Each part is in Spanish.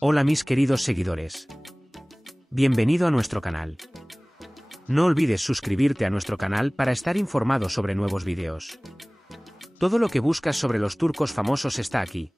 Hola mis queridos seguidores. Bienvenido a nuestro canal. No olvides suscribirte a nuestro canal para estar informado sobre nuevos videos. Todo lo que buscas sobre los turcos famosos está aquí.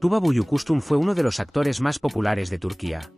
Tuba Buyukustun fue uno de los actores más populares de Turquía.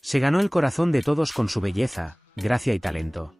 Se ganó el corazón de todos con su belleza, gracia y talento.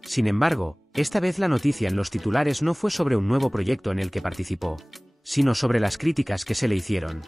Sin embargo, esta vez la noticia en los titulares no fue sobre un nuevo proyecto en el que participó, sino sobre las críticas que se le hicieron.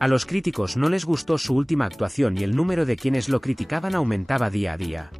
A los críticos no les gustó su última actuación y el número de quienes lo criticaban aumentaba día a día.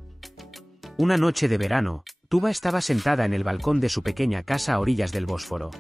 Una noche de verano, Tuba estaba sentada en el balcón de su pequeña casa a orillas del Bósforo.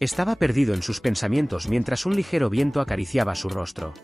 Estaba perdido en sus pensamientos mientras un ligero viento acariciaba su rostro.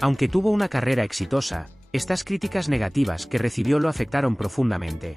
Aunque tuvo una carrera exitosa, estas críticas negativas que recibió lo afectaron profundamente.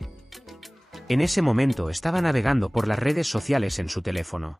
En ese momento estaba navegando por las redes sociales en su teléfono.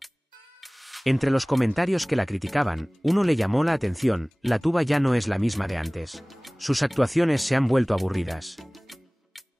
Entre los comentarios que la criticaban, uno le llamó la atención, la tuba ya no es la misma de antes. Sus actuaciones se han vuelto aburridas.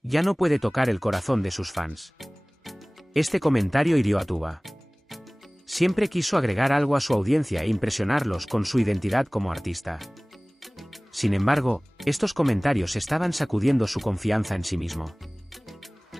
Ya no puede tocar el corazón de sus fans. Este comentario hirió a Tuba. Siempre quiso agregar algo a su audiencia e impresionarlos con su identidad como artista. Sin embargo, estos comentarios estaban sacudiendo su confianza en sí mismo.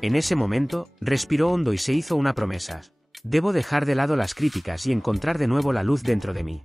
En ese momento, respiró hondo y se hizo una promesa. Debo dejar de lado las críticas y encontrar de nuevo la luz dentro de mí.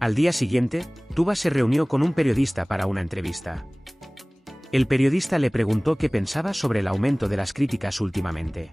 Al día siguiente, Tuba se reunió con un periodista para una entrevista. El periodista le preguntó qué pensaba sobre el aumento de las críticas últimamente.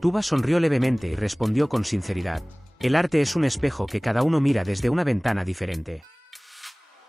Tuba sonrió levemente y respondió con sinceridad. El arte es un espejo que cada uno mira desde una ventana diferente.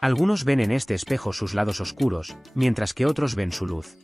Algunos ven en este espejo sus lados oscuros, mientras que otros ven su luz.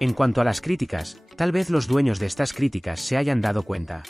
En cuanto a las críticas, tal vez los dueños de estas críticas se hayan dado cuenta.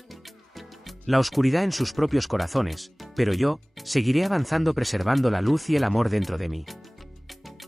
La oscuridad en sus propios corazones, pero yo, seguiré avanzando preservando la luz y el amor dentro de mí.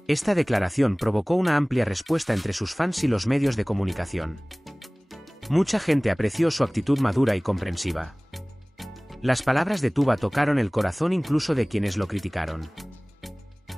Esta declaración provocó una amplia respuesta entre sus fans y los medios de comunicación. Mucha gente apreció su actitud madura y comprensiva. Las palabras de Tuba tocaron el corazón incluso de quienes lo criticaron.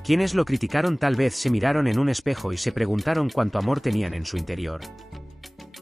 Quienes lo criticaron tal vez se miraron en un espejo y se preguntaron cuánto amor tenían en su interior.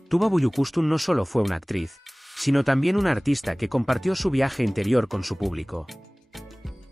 Tuba Buyukustun no solo fue una actriz, sino también una artista que compartió su viaje interior con su público.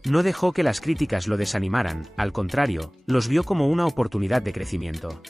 No dejó que las críticas lo desanimaran, al contrario, los vio como una oportunidad de crecimiento.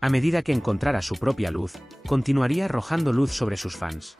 A medida que encontrara su propia luz, continuaría arrojando luz sobre sus fans.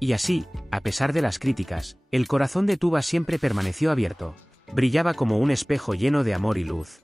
Y así, a pesar de las críticas, el corazón de Tuba siempre permaneció abierto, brillaba como un espejo lleno de amor y luz.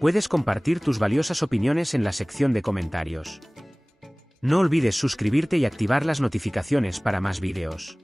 Puedes compartir tus valiosas opiniones en la sección de comentarios. No olvides suscribirte y activar las notificaciones para más vídeos.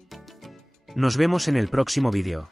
Nos vemos en el próximo vídeo.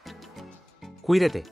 Cuídate.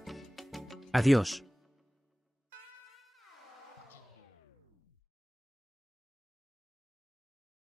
Adiós.